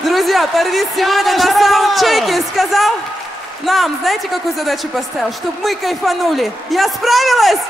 Друзья, Парвиз сегодня на саундчеке сказал нам, знаете, какую задачу поставил? Чтобы мы кайфанули. Я справилась?